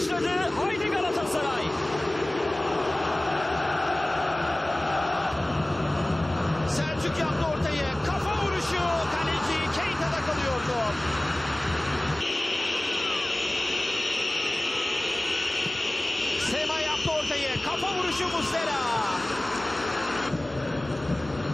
başladı. Haydi Galatasaray. Selçuk yaptı ortayı. Kafa vuruşu. Kaleci Keita'da kalıyordu. Sema yaptı ortayı. Kafa vuruşu Muslera.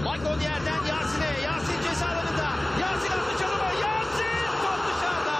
Michael yerden Yasin'e. Yasin ceza alanında. Yasin attı çalıma. Yasin top dışarıda.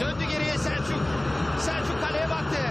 Döndü geriye Selçuk. Selçuk kaleye baktı.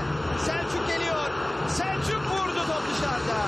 Selçuk geliyor. Selçuk vurdu top dışarıda.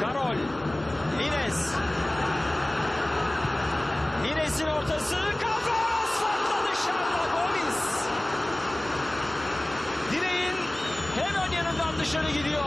Karol. Lines. Lines'in ortası. Kafa asfaltta dışarıda. Gomis. Direğin hemen yanından dışarı gidiyor.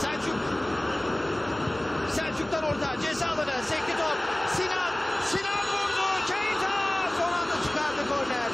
Selçuk. Selçuk'tan orta ceza alanı sekti top. Sinan. Sinan vurdu. Keita son anda çıkardı korner.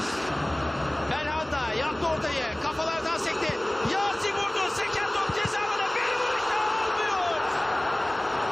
Belhanda yaptı ortayı. Kafalardan sekti. Yasin vurdu. Seken top ceza alanı. Bir vuruş daha olmuyor.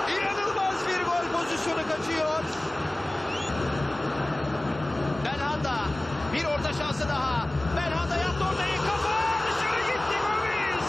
İnanılmaz bir gol pozisyonu kaçıyor. Belhanda. Bir orta şansı daha. Belhanda yaptı ortayı. Kafa dışarı gitti. Gomis.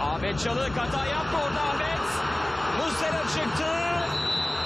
Ahmet Çalık hata yaptı orada Ahmet. Muslera çıktı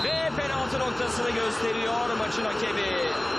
ve penaltı noktasını gösteriyor maçın hakemi.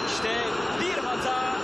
İşte bir hata,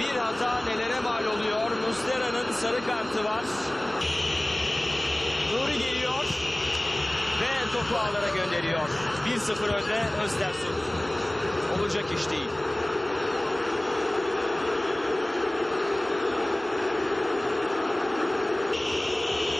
bir hata nelere mal oluyor. Muslera'nın sarı kartı var. Nuri geliyor ve topu ağlara gönderiyor. 1-0 önde Özdersun. Olacak iş değil.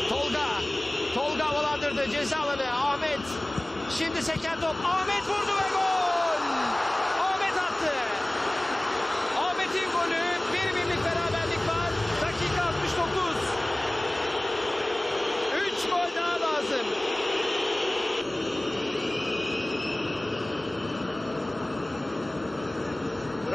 Tolga. Tolga havalandırdı ceza alanı. Ahmet. Şimdi seken top. Ahmet vurdu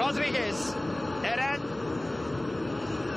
Rodriguez. Eren.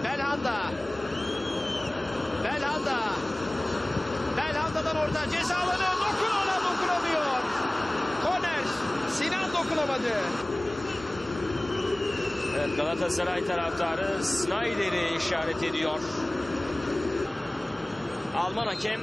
Belhanda. Belhanda. Belhanda'dan orta ceza alanı dokun ona dokunamıyor. Korner. Sinan dokunamadı. Evet, Galatasaray taraftarı Snyder'i işaret ediyor. Alman hakem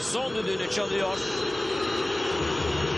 son düdüğünü çalıyor.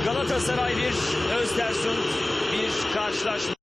Galatasaray bir, Özdersund bir karşılaşma.